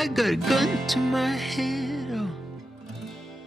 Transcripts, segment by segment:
I got a gun to my head, oh,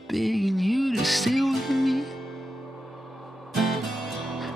begging you to stay with me.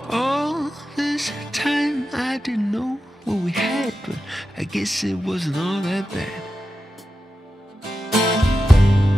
All this time I didn't know what we had, but I guess it wasn't all that bad.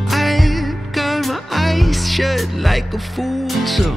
I got my eyes shut like a fool, so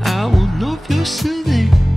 I won't know if you're still there.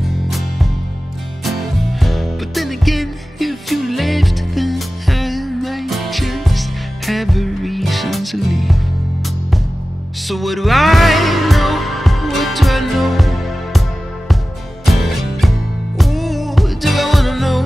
So what do I know? What do I know? Ooh, do I wanna know?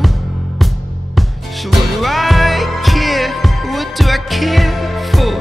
So what do I care? What do I care for?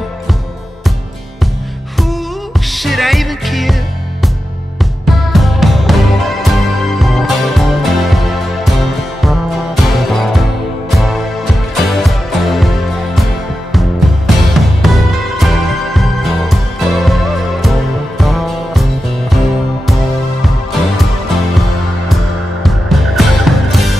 Who should I even care?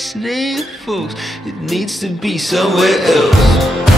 place name, folks. It needs to be somewhere else.